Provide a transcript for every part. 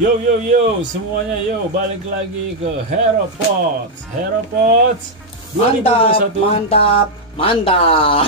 Yo yo yo semuanya yo balik lagi ke Hero Pots Hero Pots Mantap, 2021 mantap, mantap.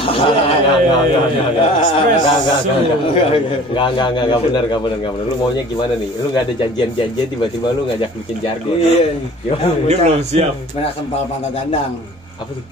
Espresso Enggak, enggak, enggak, enggak benar, enggak benar, enggak benar. Lu maunya gimana nih? Lu enggak ada janjian-janjian tiba-tiba lu ngajak bikin jargon. Iya. Yo, Dia belum siap Benar sempal pantat dandang, apa tuh?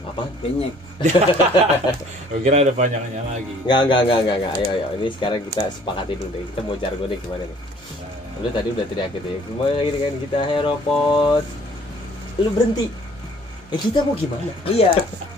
Apa? Gue kira ada panjangnya lagi Enggak, enggak, enggak, enggak, enggak. Ayo, ayo. Ini sekarang kita sepakati dulu deh. Kita mau jargonnya gimana nih? Lu tadi udah teriak gitu ya. Gimana gini kan kita Heropot. Lu berhenti. Eh kita mau gimana? Iya.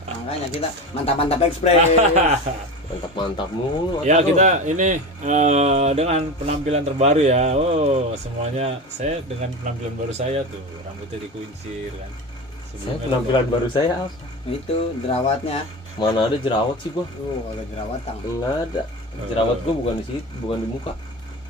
Makanya kita mantap-mantap ekspres. Mantap-mantap mulu. Ya lu. kita ini eh, dengan penampilan terbaru ya Oh semuanya saya dengan penampilan baru saya tuh Rambutnya dikuncir kan Saya penampilan baru saya apa? Itu jerawatnya. Mana ada jerawat sih, Bos? Tuh, agak jerawatan. Enggak ada. Jerawat gua bukan di situ, bukan di muka.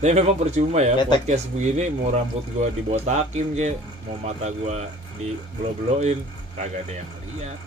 Tapi memang percuma ya Ketek. podcast begini mau rambut gua dibotakin ke, mau mata gua dibelo-beloin, kagak ada yang lihat,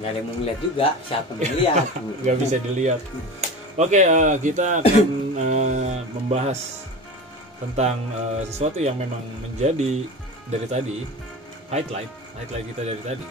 Gak ada yang mau ngeliat juga. Siapa yang lihat? nggak bisa dilihat. Oke, eh, kita akan eh, membahas tentang eh, sesuatu yang memang menjadi dari tadi highlight, highlight kita dari tadi,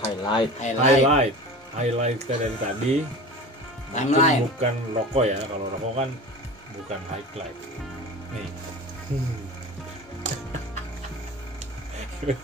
Highlight. Highlight. highlight, highlight kita dari tadi. Mungkin Timeline. bukan rokok ya, kalau rokok kan bukan highlight. Nih.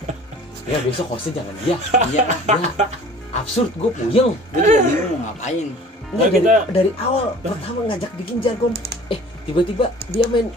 Ya besok hostnya jangan dia. Iya. Ya, absurd gue puyeng. Gue juga bingung mau ngapain. Nggak, Nah, dari, kita- dari awal pertama ngajak bikin jargon, eh tiba-tiba dia main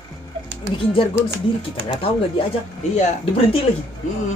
bikin jargon sendiri kita nggak tahu nggak diajak, Iya. dia berhenti lagi. Hmm.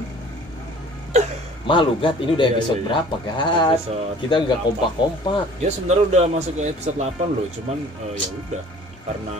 Malu gat, ini udah Iya, episode iya, iya. berapa gat? Episode Kita nggak delapan. kompak-kompak. Ya sebenarnya udah masuk ke episode 8 loh, cuman eh, ya udah karena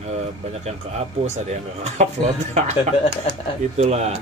eh, banyak yang kehapus, ada yang nggak upload. Itulah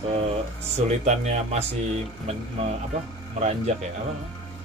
kesulitannya masih men- me- apa meranjak ya, apa?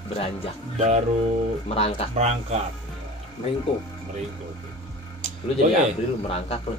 Beranjak, baru merangkak. merangkak, Meringkuk. meringkuk. Lu jadi Oke. April lu merangkak lu.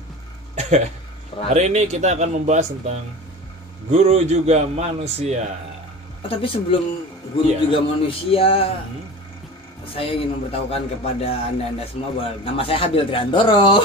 Hari ini kita akan membahas tentang guru juga manusia. Oh, tapi sebelum guru Iya. juga manusia, Hmm. saya ingin memberitahukan kepada anda-anda semua bahwa nama saya Habil Triantoro.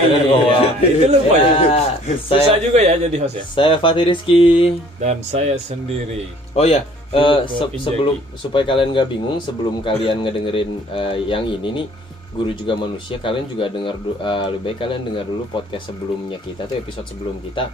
Iya, itu lupa ya. Ya, Susah saya, juga ya jadi host ya. saya Fatih Rizky. Dan saya sendiri. Oh ya, Philip se- Injagi. sebelum supaya kalian gak bingung, sebelum kalian ngedengerin eh, yang ini nih, guru juga manusia, kalian juga dengar eh, lebih baik kalian dengar dulu podcast sebelumnya kita tuh episode sebelum kita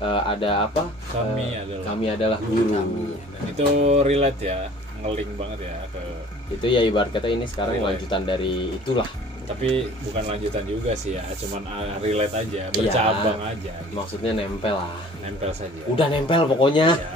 eh, ada apa? Kami Eh, adalah kami adalah guru. Dan itu relate ya, ngeling banget ya ke Itu ya ibarat kata ini sekarang Relate. lanjutan dari itulah. tapi bukan lanjutan juga sih ya, cuman ah, relate aja, Iya. bercabang aja, gitu. Maksudnya nempel lah. nempel saja. Udah nempel pokoknya. Ya.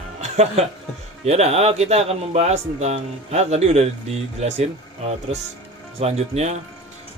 ya udah, ah, kita akan membahas tentang ah tadi udah dijelasin ah, terus selanjutnya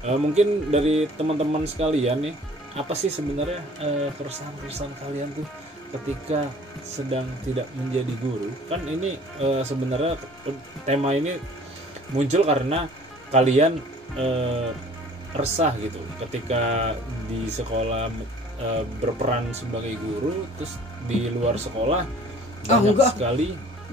eh, mungkin dari teman-teman sekalian nih apa sih sebenarnya eh, keresahan-keresahan kalian tuh ketika sedang tidak menjadi guru kan ini eh, sebenarnya tema ini muncul karena kalian eh, resah gitu ketika di sekolah eh, berperan sebagai guru terus di luar sekolah Ah, banyak enggak. sekali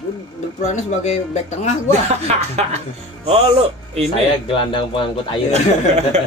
Gue berperannya sebagai back tengah gua. oh lu ini. Saya gelandang pengangkut air.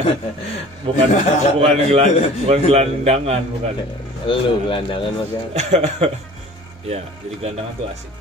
bukan bukan gelan bukan gelandangan bukan. Lu gelandangan makanya. ya jadi gelandangan tuh asik.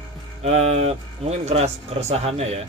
Eh, mungkin keras keresahannya ya.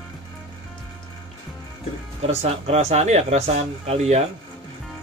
Kerasa, keresahan ya keresahan kalian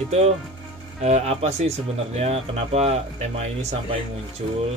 itu eh, apa sih sebenarnya? Kenapa tema ini sampai muncul?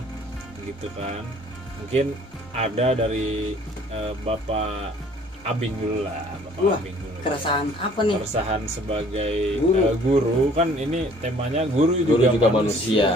Gitu kan mungkin ada dari eh, bapak Abing dulu lah bapak Wah, Abing dulu ya. Keresahan apa nih? keresahan sebagai Guru. eh, guru kan ini temanya guru Guru juga, juga manusia.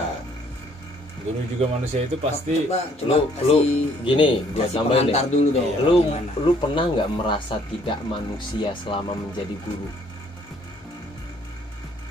guru juga manusia itu pasti Coba, coba Lu kasih, lu gini, gua tambahin deh. dulu dong. Iya. lu Gimana? lu pernah nggak merasa tidak manusia selama menjadi guru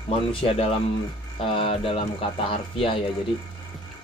manusia dalam eh, dalam kata harfiah ya jadi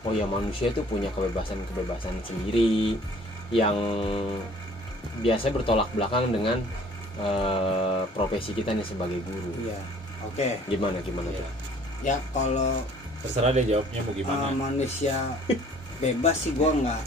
oh ya manusia itu punya kebebasan kebebasan sendiri yang biasa bertolak belakang dengan eh, profesi kita nih sebagai guru Iya. Oke. gimana gimana Iya. tuh Ya kalau terserah deh jawabnya mau uh, gimana manusia bebas sih gua nggak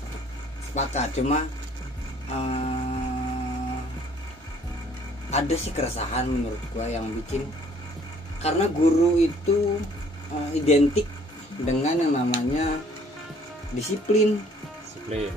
sepakat. Cuma uh, ada sih keresahan menurut gua yang bikin karena guru itu eh, identik dengan yang namanya disiplin. Disiplin.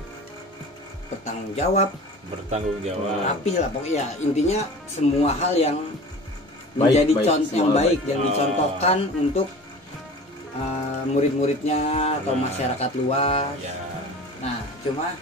Bertanggung jawab. Bertanggung jawab. Rapih lah pokoknya intinya semua hal yang Baik, menjadi baik, contoh yang baik baik. yang Oh. dicontohkan untuk uh, murid-muridnya atau Nah. masyarakat luas. Ya. Nah cuma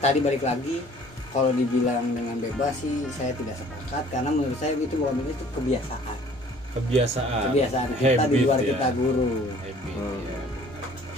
tadi balik lagi kalau dibilang dengan bebas sih saya tidak sepakat karena menurut saya itu bukan itu kebiasaan kebiasaan. Kebiasaan kita di Habit, luar ya. kita guru. Habit Hmm. ya.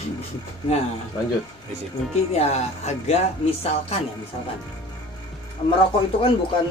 nah lanjut. Di situ. mungkin ya agak misalkan ya misalkan. Merokok itu kan bukan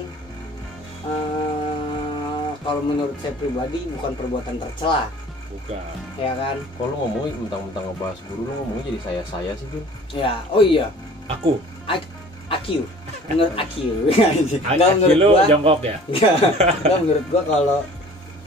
eh, kalau menurut saya pribadi bukan perbuatan tercela. Bukan. Ya kan? Kalau lu ngomongin mentang-mentang ngebahas guru lu ngomongnya jadi saya saya sih Bil. ya oh iya. Aku? A- Akil menurut Akil ada Enggak, menurut gua jongkok ya? Enggak, menurut gua kalau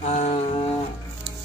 eh,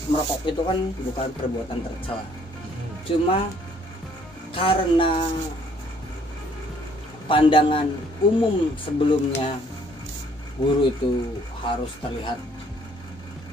merokok itu kan bukan perbuatan tercela. Cuma karena pandangan umum sebelumnya guru itu harus terlihat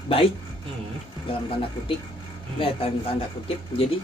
baik Hmm. dalam tanda kutip Hmm. eh, dalam tanda kutip. Jadi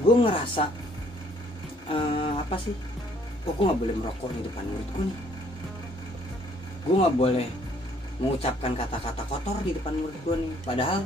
gue ngerasa eh, apa sih? Kok gue nggak boleh merokok di depan muridku nih. Gue nggak boleh mengucapkan kata-kata kotor di depan murid gue nih padahal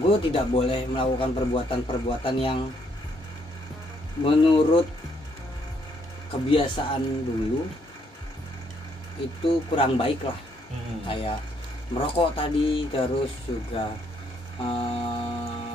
gue tidak boleh melakukan perbuatan-perbuatan yang menurut kebiasaan dulu itu kurang baik lah Hmm. kayak merokok tadi terus juga eh,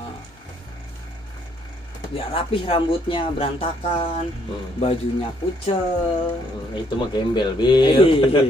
ya rapih rambutnya berantakan Hmm. bajunya pucel Hmm, itu mah gembel Bil.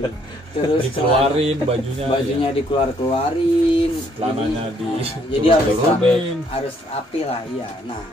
Terus dikeluarin bajunya bajunya dikeluar keluarin Celananya di- jadi harus turun-turunin. harus rapi lah iya. Nah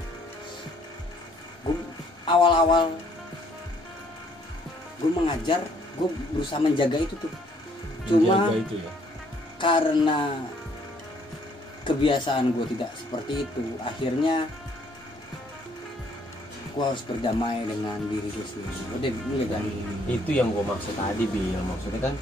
gue awal-awal gue mengajar gue berusaha menjaga itu tuh. Cuma Menjaga itu ya? karena kebiasaan gue tidak seperti itu akhirnya gue harus berdamai dengan diri gue sendiri. Udah udah kan itu yang gue maksud tadi Bil. Maksudnya kan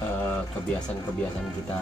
eh, kebiasaan-kebiasaan kita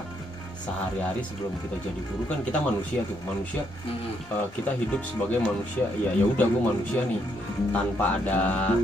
sehari-hari sebelum kita jadi guru kan kita manusia tuh. Manusia Mm. eh, kita hidup sebagai manusia. Ya ya udah gue manusia nih. Tanpa ada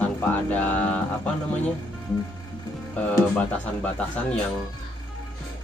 tanpa ada apa namanya eh, batasan-batasan yang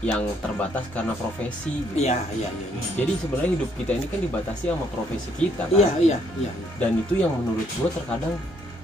yang terbatas karena profesi gitu. iya iya iya jadi sebenarnya hidup kita ini kan dibatasi sama profesi kita kan? Iya iya iya dan itu yang menurut gue terkadang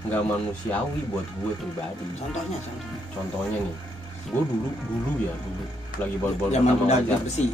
nggak manusiawi buat gue pribadi. Contohnya contohnya. Contohnya nih gue dulu dulu ya dulu. Lagi bol-bol zaman pertama udah ngajar besi.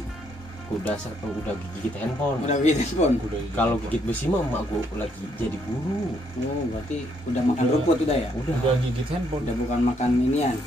Udah udah gigit handphone. Udah gitu pun kalau gigit besi mah emak gue lagi jadi guru. Oh berarti udah makan Udah. rumput udah ya? Udah. Udah gigit handphone. Udah bukan makan inian.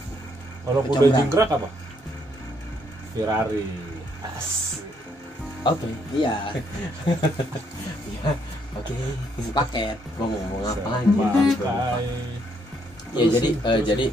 Kalau kuda Kecombrang. jingkrak apa Ferrari. As. Oke. Iya. Ya oke. Paket. Gue mau ngomong apa lagi? Ya jadi terus jadi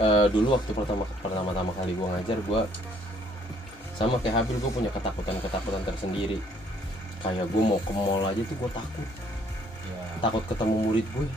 eh, dulu waktu pertama pertama-tama kali gue ngajar gue sama kayak Habil gue punya ketakutan-ketakutan tersendiri. Kayak gue mau ke mall aja tuh gue takut. Ya takut ketemu murid gue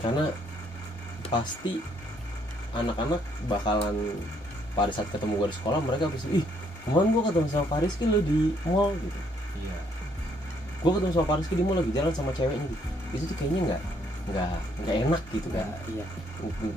karena pasti anak-anak bakalan pada saat ketemu gue di sekolah mereka pasti ih kemarin gue ketemu sama Pak Rizky lo di mall gitu. Iya. Gue ketemu sama Pak Rizky di mall lagi jalan sama ceweknya gitu. Itu tuh kayaknya nggak nggak nggak enak gitu kan. Iya.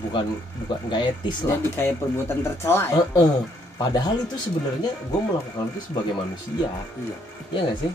Bukan bukan nggak etis lah. Jadi kayak perbuatan tercela ya? Heeh. padahal itu sebenarnya gue melakukan itu sebagai manusia. Iya. Ya nggak sih?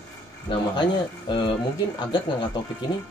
Nah makanya eh, mungkin Agat ngangkat topik ini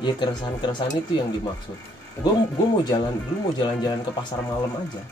ya keresahan-keresahan itu yang dimaksud. Gue gue mau jalan dulu mau jalan-jalan ke pasar malam aja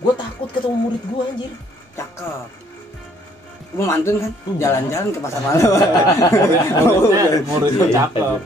gue takut ketemu murid gue anjir. Cakep. Gue mantun kan? Hmm. jalan-jalan ke pasar malam. Muridnya muridnya cakep.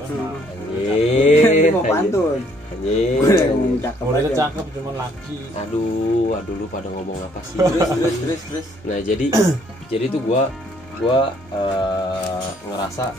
Anjir Gue mau pantun. Anjir. Gue ngomong cakep muridnya aja. cakep cuman laki. Aduh aduh lu pada ngomong apa sih? Terus terus terus terus. Nah jadi jadi tuh gua gua eh, ngerasa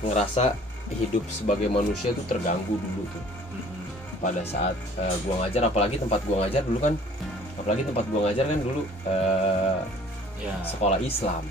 ngerasa hidup sebagai manusia tuh terganggu dulu tuh. Pada saat eh, gua ngajar apalagi tempat gua ngajar dulu kan apalagi tempat gua ngajar kan dulu eh, ya. sekolah Islam.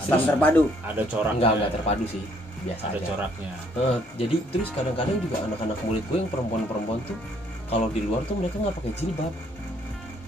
Islam terpadu. ada coraknya. Enggak enggak terpadu sih biasa ada aja. coraknya. Eh, jadi terus kadang-kadang juga anak-anak murid gue yang perempuan-perempuan tuh kalau di luar tuh mereka nggak pakai jilbab.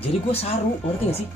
Jadi gue saru ngerti gak sih?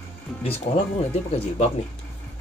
Di sekolah gue ngeliat dia pakai jilbab nih.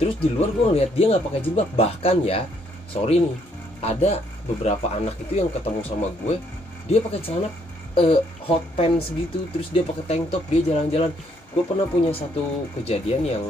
Terus di luar gue ngeliat dia nggak pakai jilbab. Bahkan ya sorry nih ada beberapa anak itu yang ketemu sama gue dia pakai celana eh, hot pants gitu terus dia pakai tank top dia jalan-jalan gue pernah punya satu kejadian yang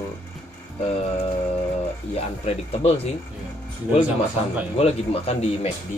eh ya unpredictable sih Iya. gue lagi makan ya. gue lagi makan di McD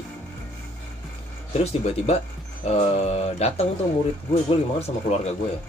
terus tiba-tiba eh, datang tuh murid gue gue lagi makan sama keluarga gue ya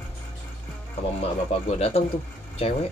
sama emak bapak gue datang tuh cewek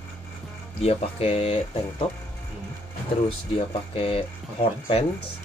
dia pakai tank top Hmm. terus dia pakai hot pants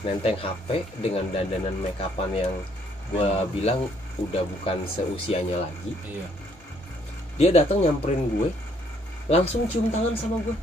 nenteng HP dengan dandanan make upan yang gue bilang udah bukan seusianya lagi Iya. dia datang nyamperin gue langsung cium tangan sama gue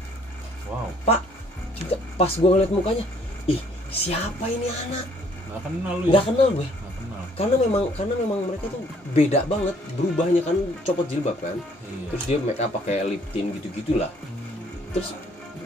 Wow. pak juga pas gue ngeliat mukanya ih siapa ini anak Nggak kenal lu ya? nggak kenal gue Nggak kenal. karena memang karena memang mereka tuh beda banget berubahnya kan copot jilbab kan Iya. terus dia make up pakai lip tint gitu gitulah Hmm. terus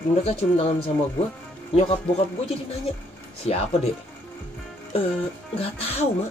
mereka cium tangan sama gue nyokap bokap gue jadi nanya siapa dek Eh, nggak tahu mak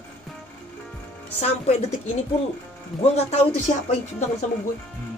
sampai detik ini pun gue nggak tahu itu siapa yang tangan sama gue Hmm.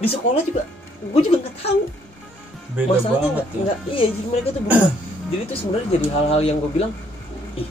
di sekolah juga gue juga nggak tahu. Beda masalahnya banget nggak ya. iya jadi mereka tuh berubah. Jadi itu sebenarnya jadi hal-hal yang gue bilang ih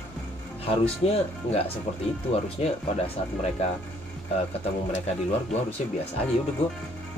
harusnya nggak seperti itu. Harusnya pada saat mereka eh, ketemu mereka di luar gue harusnya biasa aja. Ya udah gue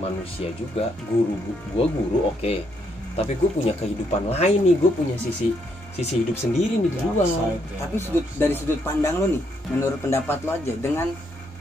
manusia juga guru gue guru oke. Tapi gue punya kehidupan lain nih gue punya sisi sisi hidup sendiri nih di Dark luar. side ya. Tapi sudut dari sudut pandang lo nih, menurut pendapat lo aja dengan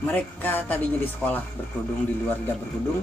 mereka tadinya di sekolah berkerudung di luar tidak berkerudung,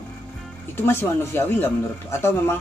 itu masih manusiawi nggak menurut lo? Atau memang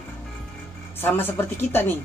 sama seperti kita nih?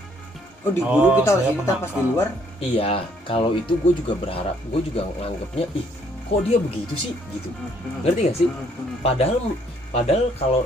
Oh di Oh, guru kita harus kita pas di luar, iya kalau itu gue juga berharap gue juga nganggapnya ih kok dia begitu sih? Gitu. Ngerti gak sih? Padahal padahal kalau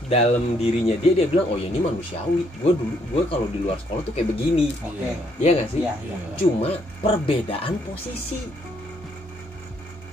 dalam dirinya dia dia bilang oh ya ini manusiawi gue dulu gue kalau di luar sekolah tuh kayak begini Oke. Iya. Iya gak sih Iya, Iya. cuma perbedaan posisi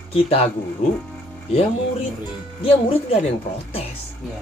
kita guru dia murid dia murid gak ada yang protes Iya.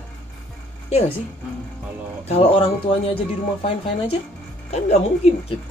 Iya gak sih Hmm. Kalau kalau orang tuanya aja di rumah fine fine aja kan nggak mungkin kita,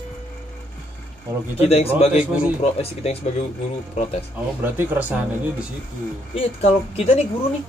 kalau kita, kita yang sebagai guru pro eh, kita yang sebagai guru protes Oh berarti keresahannya dia di situ. Iya, kalau kita nih guru nih,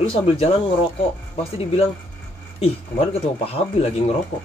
lu sambil jalan ngerokok, pasti dibilang, ih kemarin ketemu Pak Habil lagi ngerokok.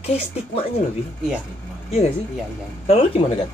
Kayak stigmanya lebih, Iya. iya gak sih? Iya, iya. Kalau lu gimana kan?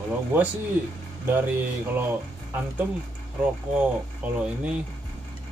Kalau gua sih dari kalau antum rokok, kalau ini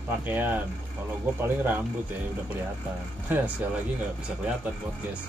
pakaian. Kalau gua paling rambut ya udah kelihatan. Sekali lagi nggak bisa kelihatan podcast.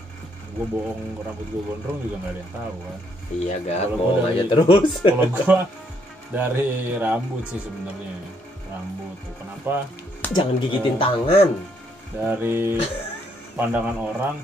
Gua bohong rambut gua gondrong juga nggak ada yang tahu kan. Iya gak, Kalau bohong aja terus. Kalau gua dari rambut sih sebenarnya rambut tuh. Kenapa? Jangan gigitin Oh. tangan. dari pandangan orang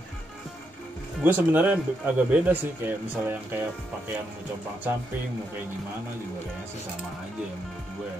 gue sebenarnya be- agak beda sih kayak misalnya yang kayak pakaian mau compang samping mau kayak gimana juga kayaknya sih sama aja ya menurut gue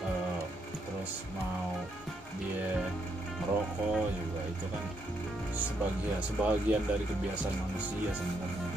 Eh, terus mau dia merokok juga itu kan sebagian sebagian dari kebiasaan manusia sebenarnya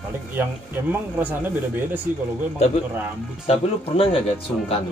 paling yang emang rasanya beda-beda sih kalau gue emang Tapi- rambut sih. Tapi lu pernah nggak gak sungkan?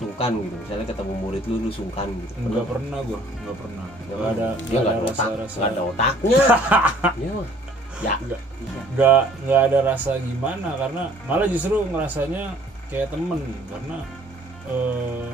Sungkan gitu, misalnya ketemu murid lu, lu sungkan gitu. nggak pernah gue nggak pernah Nggak nggak ada Dia nggak nggak ada otak, nggak ada otaknya. Iya mah. Ya, nggak nggak nggak ada rasa gimana karena malah justru ngerasanya kayak temen karena eh,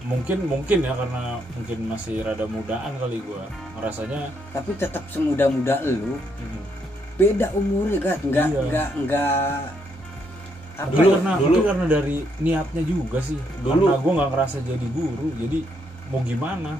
mungkin mungkin ya karena mungkin masih rada mudaan kali gua ngerasanya Tapi tetap semuda-muda lu, hmm, beda umurnya kan? Enggak, Iya. enggak, enggak apa dulu karena dulu- karena dari niatnya juga sih Dulu- karena gua nggak ngerasa jadi guru jadi mau gimana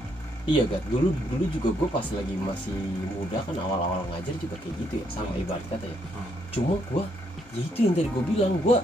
Iya Gat, dulu dulu juga gue pas lagi masih muda kan awal-awal ngajar juga kayak gitu ya sama Hmm. ibarat kata ya. Hmm. Cuma gue, ya itu yang tadi gue bilang gue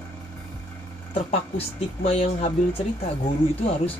terpaku stigma yang Habil cerita guru itu harus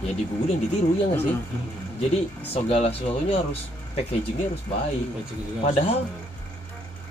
ya diguru dan ditiru ya nggak sih? Mm-mm. Hmm. Jadi segala sesuatunya harus packagingnya harus baik. Juga Padahal-.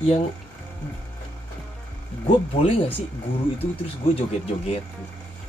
Yang gue boleh nggak sih guru itu terus gue joget-joget?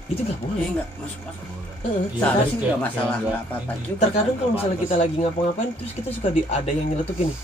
Itu nggak Eh, boleh. enggak masuk masuk. Heeh, Iya, Saya jadi sih kayak- nggak masalah, kayak nggak apa-apa juga. terkadang kalau misalnya kita lagi ngapa-ngapain terus kita suka di, ada yang nyeletukin nih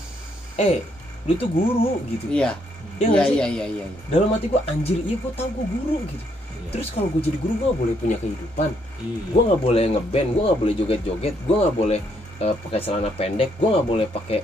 eh lu tuh guru gitu Iya. Iya Iya, nggak iya, iya, iya. iya. dalam hati gua anjir iya gua tahu gua guru gitu Iya. terus kalau gue jadi guru gua nggak boleh punya kehidupan Iya. gua nggak boleh ngeband gua nggak boleh joget-joget gua nggak boleh eh, pakai celana pendek gua nggak boleh pakai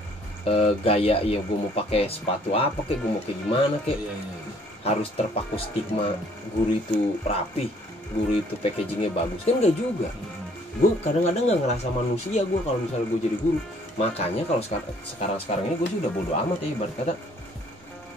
eh, gaya ya gua mau pakai sepatu apa kayak gua mau kayak gimana kayak Iya, iya, iya. Harus terpaku stigma guru itu rapi guru itu packagingnya bagus. Kan nggak juga. Gue kadang-kadang nggak ngerasa manusia gue kalau misalnya gue jadi guru. Makanya kalau sekarang sekarang sekarang ini gue sih udah bodo amat ya ibarat kata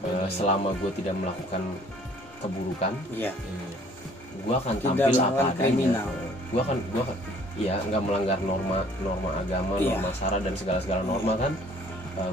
eh, selama gue tidak melakukan keburukan iya. gue akan Tidak tampil apa melawan adanya gue akan gue akan ya nggak melanggar norma norma agama Iya. norma sara dan segala segala norma kan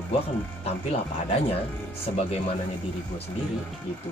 gue akan tampil apa adanya sebagaimananya diri gue sendiri gitu.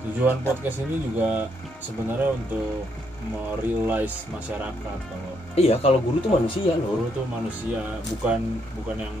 Tujuan podcast ini juga sebenarnya untuk merealize masyarakat kalau iya kalau guru tuh manusia loh. Guru tuh manusia bukan bukan yang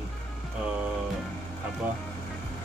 eh, apa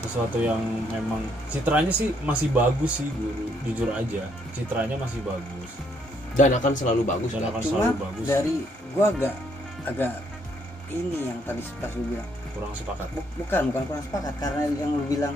sesuatu yang memang citranya sih masih bagus sih guru. Jujur aja citranya masih bagus. Dan akan selalu bagus Dan kan? akan cuma selalu bagus. dari gua agak agak ini yang tadi pas lu bilang. Kurang sepakat. Bu- bukan bukan kurang sepakat. Karena yang lu bilang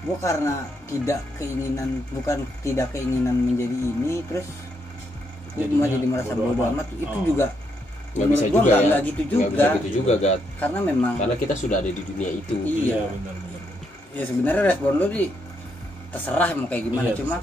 gua karena tidak keinginan bukan tidak keinginan menjadi ini terus Jadinya malah jadi merasa bodo bodoh amat. itu Oh. juga nggak bisa juga nggak- ya. nggak gitu Nggak bisa juga gitu juga Gat. Karena memang karena kita sudah ada di dunia itu. Iya. Benar benar ya sebenarnya respon lu sih terserah mau kayak gimana. Iya, cuma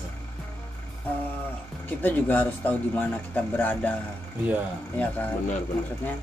eh, kita juga harus tahu di mana kita berada. Iya. Ya kan? Benar, benar. maksudnya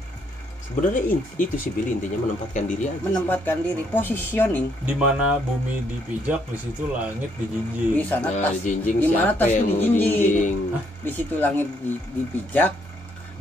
sebenarnya itu sih Billy intinya menempatkan diri aja. Menempatkan diri positioning. Di mana bumi dipijak di situ langit dijinjing. Di sana nah tas di mana tas yang ini mau jinjing jinjing di situ langit di- dipijak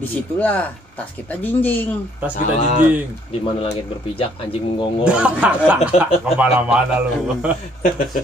di situlah tas kita jinjing. Tas kita Salah. jinjing. Di mana langit berpijak anjing menggonggong. Ke mana-mana lu.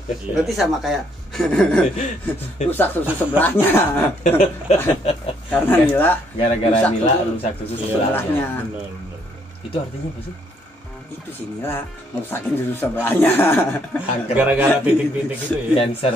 Iya. berarti sama kayak rusak susu sebelahnya karena Nila gara-gara susu. rusak susu Iya, sebelahnya. itu artinya apa sih? Itu sih Nila ngerusakin susu sebelahnya. Gara-gara titik-titik itu ya? Cancer.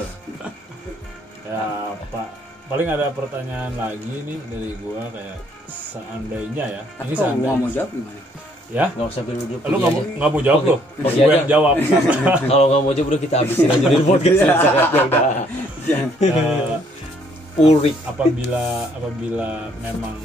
Ya pak. Paling ada pertanyaan lagi nih dari gua kayak seandainya ya. Tapi ini gua mau seandainya. jawab gimana? Ya? Nggak usah dulu dulu lu nggak mau nggak mau jawab loh Pergi gue yang jawab. Kalau nggak mau coba udah kita habisin aja di podcast. Iya. ya udah Eh, purik apabila apabila memang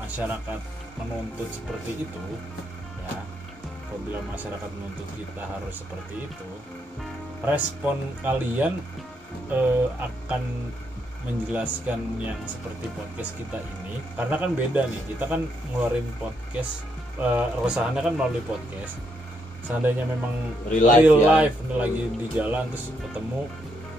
masyarakat menuntut seperti itu ya apabila masyarakat menuntut kita harus seperti itu respon kalian eh, akan menjelaskan yang seperti podcast kita ini. Karena kan beda nih kita kan ngeluarin podcast eh, resahannya kan melalui podcast. Seandainya memang Real life, ya. life lagi di jalan terus ketemu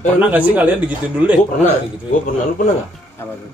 pernah lu nggak sih kalian digituin dulu deh? gue pernah nggak digituin? gue pernah. Lu pernah nggak? Apa tuh?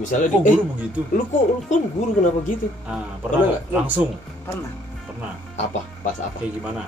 Misalnya kok di guru eh, begitu? lu kok lu kan guru kenapa gitu? Ah Pernah. Pernah nggak? langsung. Pernah. Pernah. Apa? Pas apa? Kayak gimana?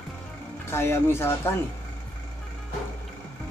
Kayak misalkan nih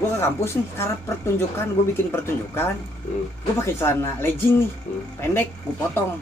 gua ke kampus nih karena pertunjukan gue bikin pertunjukan Hmm, gue pakai celana legging nih hmm. pendek gue potong.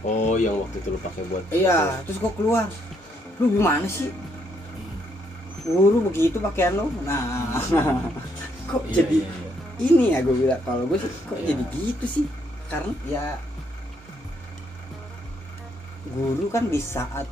Oh yang waktu itu lu pakai buat iya terus gue keluar. Lu gimana sih? Guru begitu pakaian lu? Nah kok Iya, jadi iya, iya. ini ya gue bilang kalau gue sih kok Iya. jadi gitu sih karena ya guru kan di saat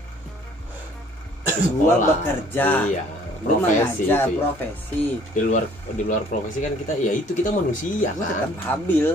gua Sekolah. bekerja iya lu profesi mengajar itu ya. profesi di luar di luar profesi kan kita ya itu kita manusia gue kan tetap habil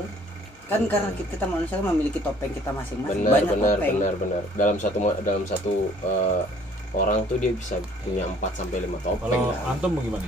kan karena kita, kita manusia kan memiliki topeng kita masing-masing benar banyak benar topeng benar benar dalam satu dalam satu eh, orang tuh dia bisa punya 4 sampai lima topeng kalau kan. antum bagaimana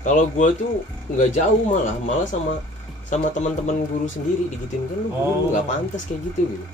kalau gue tuh nggak jauh malah malah sama sama teman-teman guru sendiri digituin kan lu guru Oh. nggak pantas kayak gitu gitu.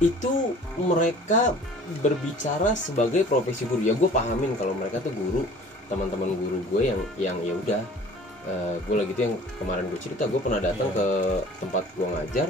Itu mereka berbicara sebagai profesi guru. Ya gue pahamin kalau mereka tuh guru teman-teman guru gue yang yang ya udah gue lagi tuh yang kemarin gue cerita gue pernah datang Iya. ke tempat gue ngajar.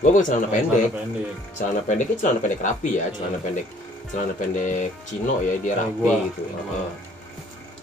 Gue pakai celana pendek. Celana pendek. Celana pendeknya celana pendek rapi ya celana Iya. pendek celana pendek Cino ya dia rapi gua, gitu. Kayak Heeh.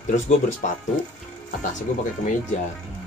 Terus gue bersepatu atasnya gue pakai kemeja. Hmm.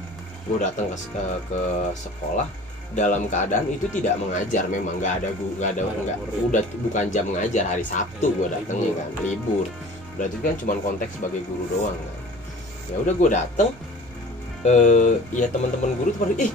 gue datang ke, ke ke sekolah dalam keadaan itu tidak mengajar memang nggak ada gu nggak ada Nggak udah bukan jam mengajar hari Sabtu gue datangnya kan libur. Berarti kan cuma konteks sebagai guru doang kan. Ya udah gue datang eh ya teman-teman guru tuh pada ih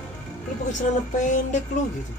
lu pakai celana pendek lu gitu.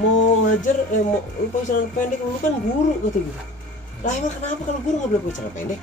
Mau ngajar eh mau lu pakai celana pendek lu kan guru kata gue lah emang kenapa kalau guru nggak boleh pakai celana pendek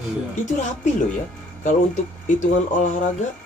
Iya. itu rapi loh ya kalau untuk hitungan olahraga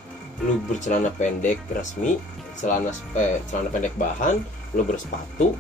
lu bercelana pendek resmi celana eh, celana pendek bahan lu bersepatu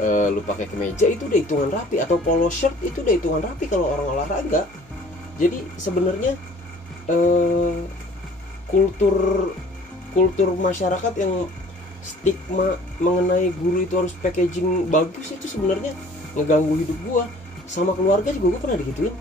eh, lu pakai kemeja itu udah hitungan rapi atau polo shirt itu udah hitungan rapi kalau orang olahraga jadi sebenarnya eh, kultur kultur masyarakat yang stigma mengenai guru itu harus packaging bagus itu sebenarnya ngeganggu hidup gua sama keluarga juga gua pernah digituin.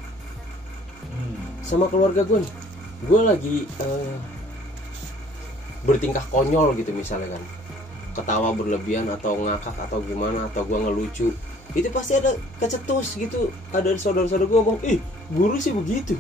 Sama keluarga gue nih. Gue lagi eh, bertingkah konyol gitu misalnya kan. Ketawa berlebihan atau ngakak atau gimana atau gue ngelucu. Itu pasti ada kecetus gitu. Ada saudara-saudara gue ngomong ih guru sih begitu.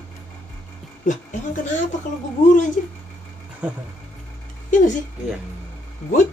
Lah emang kenapa kalau gue guru anjir? Iya gak sih? Iya. Gue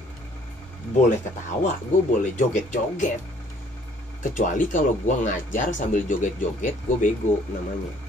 boleh ketawa gue boleh joget-joget. Kecuali kalau gue ngajar sambil joget-joget gue bego namanya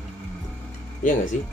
Iya nggak sih?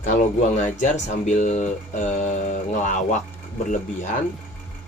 Kalau gua ngajar sambil eh, ngelawak berlebihan,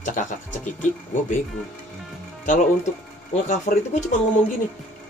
cekakak cekikik, gue bego. Kalau untuk ngecover itu gue cuma ngomong gini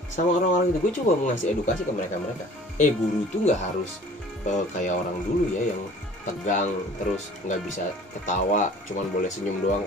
sama orang-orang itu, gue coba ngasih edukasi ke mereka mereka. Eh guru tuh nggak harus eh, kayak orang dulu ya yang tegang terus nggak bisa ketawa, cuman boleh senyum doang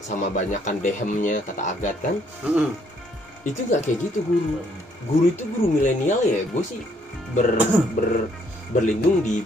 sama banyakan dehemnya kata Agat kan Mm-mm. itu nggak kayak gitu guru guru itu guru milenial ya gue sih ber, ber berlindung di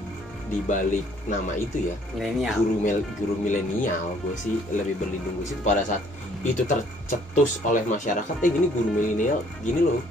di balik nama itu ya. Milenial. Guru mil, guru milenial gue sih lebih berlindung di situ. Pada saat itu tercetus oleh masyarakat eh gini guru milenial gini loh.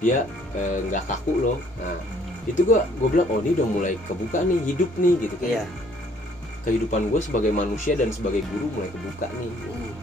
Dia eh, nggak kaku loh. Nah itu gue gue bilang oh ini udah mulai kebuka nih hidup nih gitu kan. Iya. Kehidupan gue sebagai manusia dan sebagai guru mulai kebuka nih. Mm.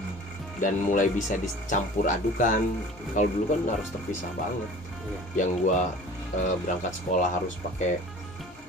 dan mulai bisa dicampur adukan. Kalau dulu kan harus terpisah banget. Iya. yang gua eh, berangkat sekolah harus pakai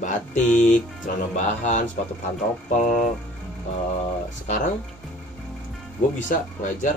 batik celana bahan sepatu pantopel Eh, sekarang gue bisa ngajar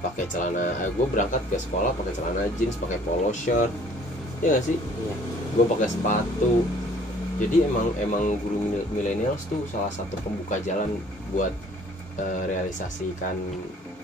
pakai celana eh, gue berangkat ke sekolah pakai celana jeans pakai polo shirt ya gak sih? Iya. gue pakai sepatu. Jadi emang emang guru mil- millennials tuh salah satu pembuka jalan buat eh, realisasikan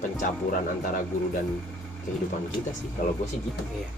pencampuran antara guru dan kehidupan kita sih. Kalau gue sih gitu. Iya.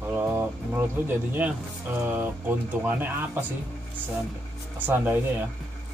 Kalau menurut lu jadinya eh, keuntungannya apa sih? Seand- Seandainya ya,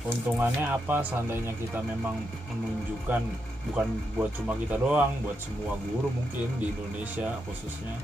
keuntungannya apa seandainya kita memang menunjukkan bukan buat cuma kita doang, buat semua guru mungkin di Indonesia khususnya.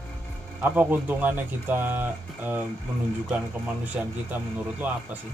Apa keuntungannya kita eh, menunjukkan kemanusiaan kita menurut lu apa sih?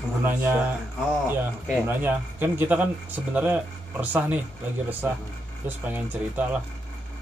Gunanya oh ya, oke gunanya kan kita kan sebenarnya resah nih, lagi resah. Terus pengen cerita lah,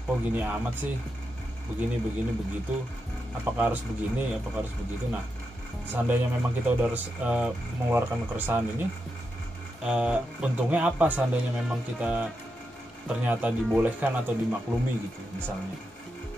kok gini amat sih? Begini begini begitu. Apakah harus begini? Apakah harus begitu? Nah, seandainya memang kita udah res- eh, mengeluarkan keresahan ini, eh, untungnya apa? Seandainya memang kita ternyata dibolehkan atau dimaklumi gitu, misalnya.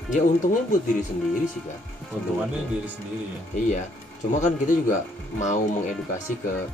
ya untungnya buat diri sendiri sih kan Keuntungannya diri sendiri ya. iya cuma kan kita juga mau mengedukasi ke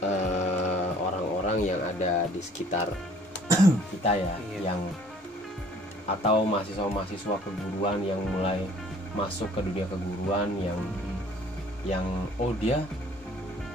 eh, orang-orang yang ada di sekitar kita ya Iya. yang atau mahasiswa-mahasiswa keguruan yang mulai masuk ke dunia keguruan yang yang oh dia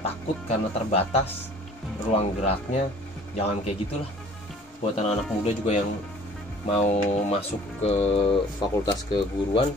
takut karena terbatas ruang geraknya. Jangan kayak gitulah. Buat anak-anak muda juga yang mau masuk ke fakultas keguruan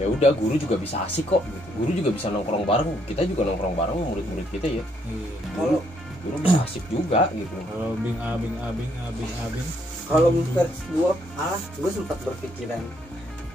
ya udah guru juga bisa asik kok. Guru juga bisa nongkrong bareng. Kita juga nongkrong bareng murid-murid kita ya. Iya. guru guru bisa asik juga gitu. Kalau bing abing abing abing abing kalau versi gue malah gue sempat berpikiran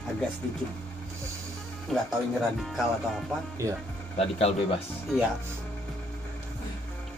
agak sedikit nggak tahu ini radikal atau apa. Iya radikal bebas. Iya.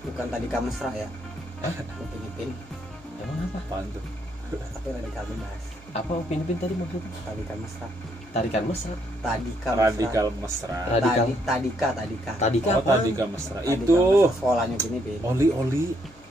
Bukan tadi mesra ya. Gue pengen emang apa? Apaan tuh? tapi radikal bebas. Apa pin-pin tadi maksudnya tadika mesra. Tarikan mesra? Tadika mesra. Radikal mesra. Radikal. Tadi, tadika tadika. Tadika Oh, apa? tadika mesra. Tadika Itu mesra. sekolahnya gini bin oli oli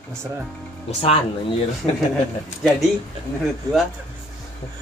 mesra. Mesran anjir. Jadi menurut gua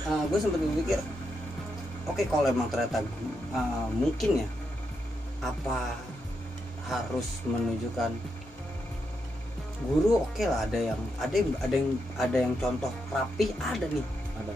uh, gue sempat berpikir oke kalau emang ternyata uh, mungkin ya apa harus menunjukkan guru oke lah ada yang ada yang ada yang ada yang contoh rapih ada nih. Ada.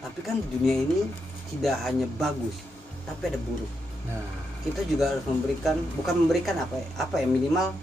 tapi kan dunia ini tidak hanya bagus tapi ada buruk. Nah, kita juga harus memberikan bukan memberikan apa ya, apa ya minimal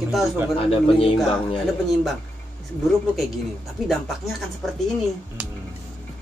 kita harus memberi- ada penyeimbangnya, ada ya. penyeimbang buruk lu kayak gini tapi dampaknya akan seperti ini hmm,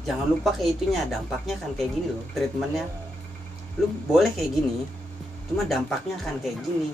jangan lupa kayak itunya dampaknya akan kayak gini loh treatmentnya lu boleh kayak gini cuma dampaknya akan kayak gini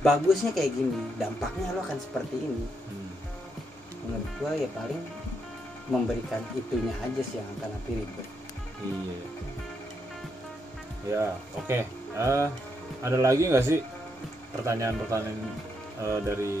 bagusnya kayak gini dampaknya lo akan seperti ini hmm. menurut gua ya paling memberikan itunya aja sih yang akan tapi ribet Iya. Ya, oke. Eh, ada lagi nggak sih pertanyaan-pertanyaan eh, dari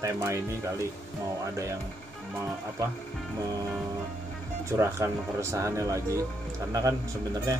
tema ini kali mau ada yang mau apa mencurahkan keresahannya lagi. Karena kan sebenarnya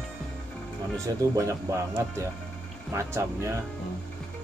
manusia tuh banyak banget ya macamnya. Hmm.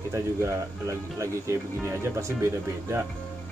kita juga lagi lagi kayak begini aja pasti beda-beda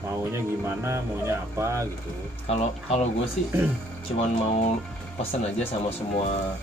maunya gimana maunya apa gitu. Kalau kalau gue sih cuman mau pesan aja sama semua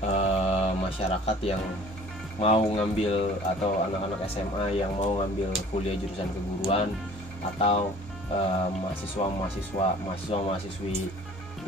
eh, masyarakat yang mau ngambil atau anak-anak SMA yang mau ngambil kuliah jurusan keguruan atau eh, mahasiswa-mahasiswa mahasiswa-mahasiswi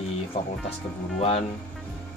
di fakultas keguruan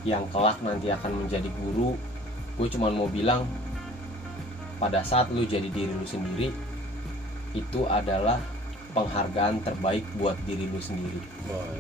yang kelak nanti akan menjadi guru gue cuman mau bilang pada saat lu jadi diri lu sendiri itu adalah penghargaan terbaik buat diri lu sendiri.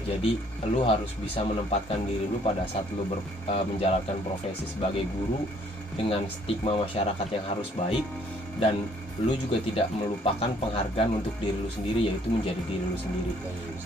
Jadi lu harus bisa menempatkan diri lu pada saat lu ber- eh, menjalankan profesi sebagai guru dengan stigma masyarakat yang harus baik dan lu juga tidak melupakan penghargaan untuk diri lu sendiri yaitu menjadi diri lu sendiri.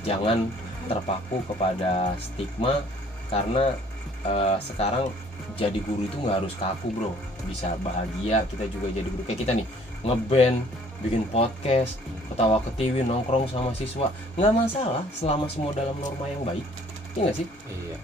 Jangan terpaku kepada stigma karena eh, sekarang jadi guru itu nggak harus kaku bro. Bisa bahagia kita juga jadi guru. Kayak kita nih ngeband bikin podcast ketawa ketiwi nongkrong sama siswa. Nggak masalah selama semua dalam norma yang baik. Iya nggak sih? Iya.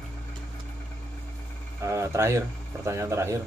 Eh, terakhir, pertanyaan terakhir.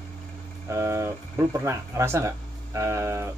Eh, lu pernah ngerasa nggak? eh,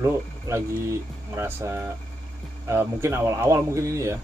lu lagi ngerasa eh, mungkin awal-awal mungkin ini ya.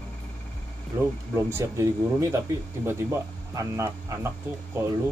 Lu belum siap jadi guru nih, tapi tiba-tiba anak-anak tuh kalau lu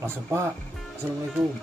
langsung pak, assalamualaikum,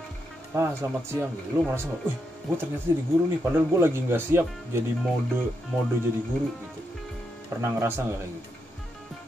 pak selamat siang. Gitu. Lu ngerasa nggak? Gue ternyata jadi guru nih. Padahal gue lagi nggak siap jadi mode mode jadi guru gitu. Pernah ngerasa nggak kayak gitu?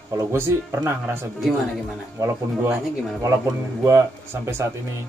Kalau gue sih pernah ngerasa begitu. gimana gimana Walaupun gue gimana walaupun Gimana? gue sampai saat ini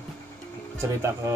cerita ke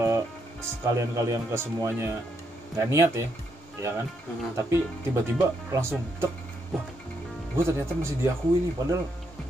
sekalian-kalian ke semuanya nggak niat ya, ya kan? Mhm. Tapi tiba-tiba langsung tek, wah, gue ternyata masih diakui nih. Padahal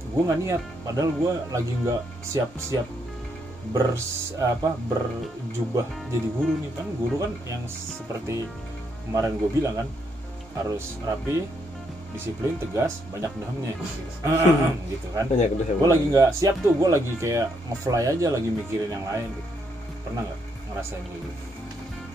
gue nggak niat. Padahal gue lagi nggak siap-siap ber apa berjubah jadi guru nih kan guru kan yang seperti kemarin gue bilang kan harus rapi disiplin tegas banyak dahamnya gitu, gitu kan. Banyak gue lagi nggak siap tuh gue lagi kayak ngefly aja lagi mikirin yang lain. Gitu. pernah nggak ngerasain gitu?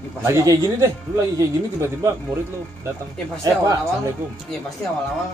Ya, lagi kayak gini deh lu lagi kayak gini tiba-tiba murid lu datang. Ya pasti eh pak awal-awal assalamualaikum. ya pasti awal-awal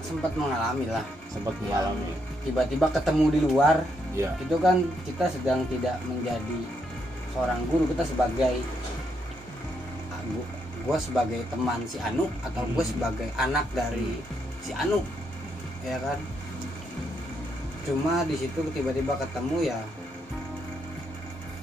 sempat mengalami lah. Sempat Ya. mengalami. tiba-tiba ketemu di luar. Ya. Itu kan kita sedang tidak menjadi seorang guru kita sebagai gue sebagai teman si Anu atau gue Hmm. sebagai anak dari si Anu ya kan? Cuma di situ tiba-tiba ketemu ya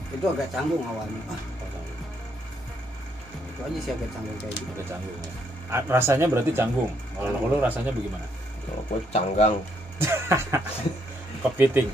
itu agak canggung awalnya. Ah itu aja sih agak canggung kayak gitu. Udah canggung ya. Rasanya berarti canggung. Kalau lu rasanya bagaimana? Kalau gue canggang. Kepiting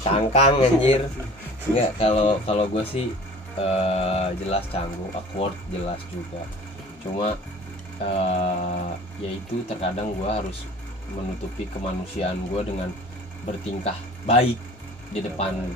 cangkang anjir. Enggak kalau kalau gue sih eh, jelas canggung awkward jelas juga cuma eh, yaitu terkadang gue harus menutupi kemanusiaan gue dengan bertingkah baik di depan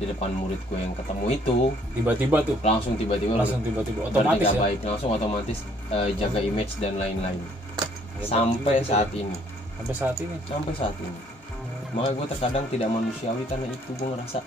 di depan murid gue yang ketemu itu. Tiba-tiba tuh? Langsung tiba-tiba langsung tiba-tiba. otomatis ya? baik langsung otomatis eh, jaga image dan lain-lain. Hebat sampai saat ya. ini. Sampai saat ini? Sampai saat ini. Makanya gue terkadang tidak manusiawi karena itu gue ngerasa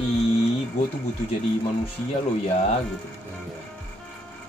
ih gue tuh butuh jadi manusia lo ya gitu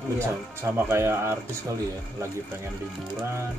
Iya. Sama- kayak artis kali ya lagi pengen liburan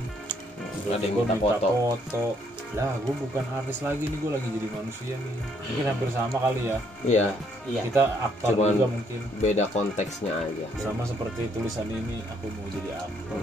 ada yang Gua minta foto. foto. lah gue bukan artis lagi nih gue lagi jadi manusia nih. Mungkin hampir sama kali ya. Iya. Iya. Kita aktor Cuman- juga mungkin. beda konteksnya aja. Sama seperti tulisan ini aku mau jadi aktor.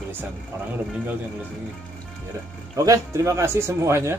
Tulisan orang udah meninggal nih yang nulis ini. Ya udah. Oke terima kasih semuanya.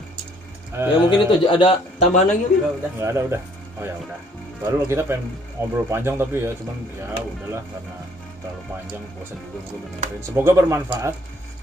Ya mungkin itu aja. ada tambahan lagi udah udah. Nggak ada udah. Oh ya udah baru kita pengen ngobrol panjang tapi ya cuman ya udahlah karena terlalu panjang bosan juga gue dengerin. Semoga bermanfaat.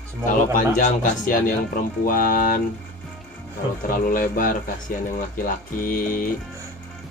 Semoga kalau panjang kasihan yang perempuan. Kalau terlalu lebar kasihan yang laki-laki.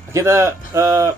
Kita eh,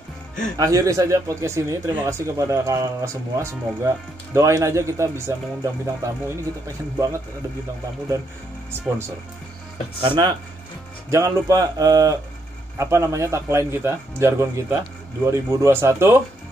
akhiri saja podcast ini. Terima kasih kepada kalian semua. Semoga doain aja kita bisa mengundang bintang tamu. Ini kita pengen banget ada bintang tamu dan sponsor. Karena jangan lupa eh, apa namanya tagline kita jargon kita. 2021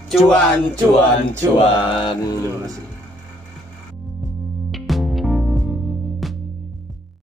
cuan cuan cuan. Terima kasih